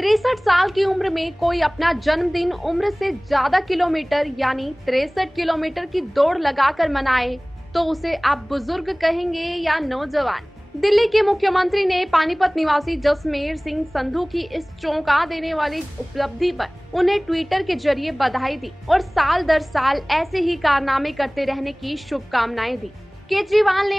तिरसठ साल की उम्र में कोई अपना जन्मदिन उम्र से ज़्यादा किलोमीटर यानी तिरसठ किलोमीटर की दौड़ लगाकर मनाए तो उसे आप बुज़ुर्ग कहेंगे या नौजवान? दिल्ली के मुख्यमंत्री ने पानीपत निवासी जसमेर सिंह संधू की इस चौंका देने वाली उपलब्धि पर उन्हें ट्विटर के ज़रिए बधाई दी और साल दर साल ऐसे ही कारनामे करते रहने की शुभकामनाएँ दी। केजरीवाल ने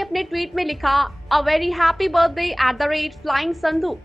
अपने ट्वीट में लिखा a very happy birthday at the rate flying Sandhu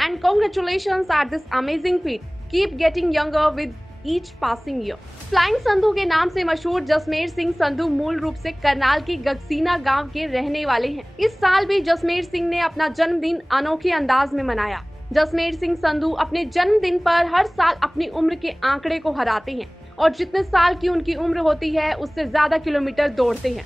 and congratulation at this amazing feat keep getting younger with each passing year flying Sandhu के नाम से मशहूर जसमेर सिंह संधू मूल रूप से करनाल के गगसीना गाँव के रहने वाले हैं। इस साल भी जसमेर सिंह ने अपना जन्मदिन अनोखे अंदाज में मनाया। जसमेर सिंह संधू अपने जन्मदिन पर हर साल अपनी उम्र के आंकड़े को हराते हैं। और जितने साल की उनकी उम्र होती है, उससे ज़्यादा किलोमीटर दौड़ते हैं।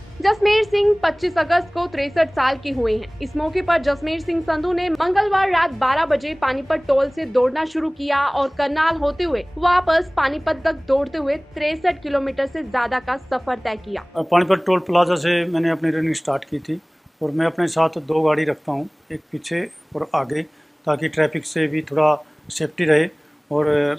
जसमेर सिंह 25 अगस्त को तिरसठ साल के हुए हैं। इस मौके पर जसमेर सिंह संधू ने मंगलवार रात 12 बजे पानीपत टोल से दौड़ना शुरू किया और करनाल होते हुए वापस पानीपत तक दौड़ते हुए तिरसठ किलोमीटर से ज़्यादा का सफ़र तय किया। पानीपत टोल प्लाजा से मैंने अपनी रनिंग स्टार्ट की थी और मैं अपने साथ दो गाड़ी रखता हूँ, एक पीछे और आगे, ताकि ट्रैफ़िक से भी थोड़ा सेफ्टी रहे। और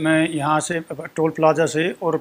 मैं यहाँ से टोल प्लाजा से और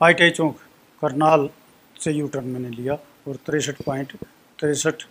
आई टी चौक करनाल से यू टर्न मैंने लिया और तिरसठ पॉइंट तिरसठ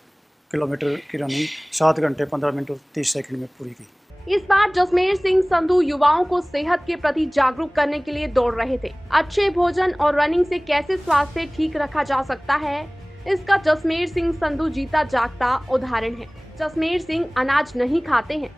किलोमीटर की रनिंग सात घंटे पंद्रह मिनट और तीस सेकंड में पूरी की। इस बार जसमेर सिंह संधू युवाओं को सेहत के प्रति जागरूक करने के लिए दौड़ रहे थे। अच्छे भोजन और रनिंग से कैसे स्वास्थ्य ठीक रखा जा सकता है, इसका जसमेर सिंह संधू जीता जागता उदाहरण है। जसमेर सिंह अनाज नहीं खाते हैं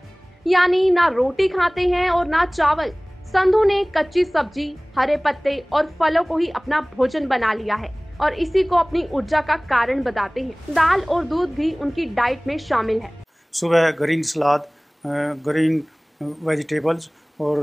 यानी ना रोटी खाते हैं और ना चावल। संधू ने कच्ची सब्ज़ी, हरे पत्ते और फलों को ही अपना भोजन बना लिया है और इसी को अपनी ऊर्जा का कारण बताते हैं। दाल और दूध भी उनकी डाइट में शामिल है। सुबह ग्रीन सलाद ग्रीन वेजिटेबल्स और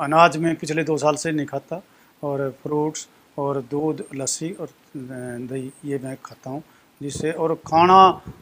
अनाज में पिछले दो साल से नहीं खाता और फ्रूट्स और दूध, लस्सी और दही ये मैं खाता हूँ। जिससे और खाना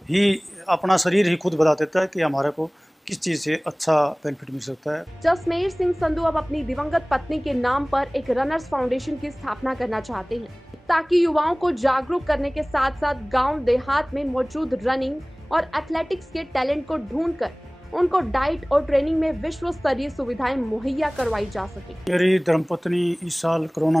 ही अपना शरीर ही खुद बता देता है कि हमारे को किस चीज़ से अच्छा बेनिफिट मिल सकता है? जसमेर सिंह संधू अब अपनी दिवंगत पत्नी के नाम पर एक रनर्स फाउंडेशन की स्थापना करना चाहते हैं ताकि युवाओं को जागरूक करने के साथ साथ गाँव देहात में मौजूद रनिंग और एथलेटिक्स के टैलेंट को ढूंढकर उनको डाइट और ट्रेनिंग में विश्व स्तरीय सुविधाएँ मुहैया करवाई जा सके। मेरी धर्मपत्नी इस साल कोरोना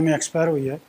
में एक्सपायर हुई है।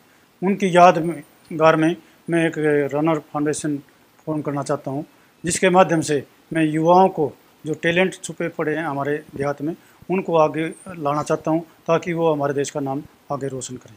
उनकी याद में गार में मैं एक रनर फाउंडेशन फॉर्म करना चाहता हूँ जिसके माध्यम से मैं युवाओं को जो टैलेंट छुपे पड़े हैं हमारे देहात में, उनको आगे लाना चाहता हूँ ताकि वो हमारे देश का नाम आगे रोशन करें।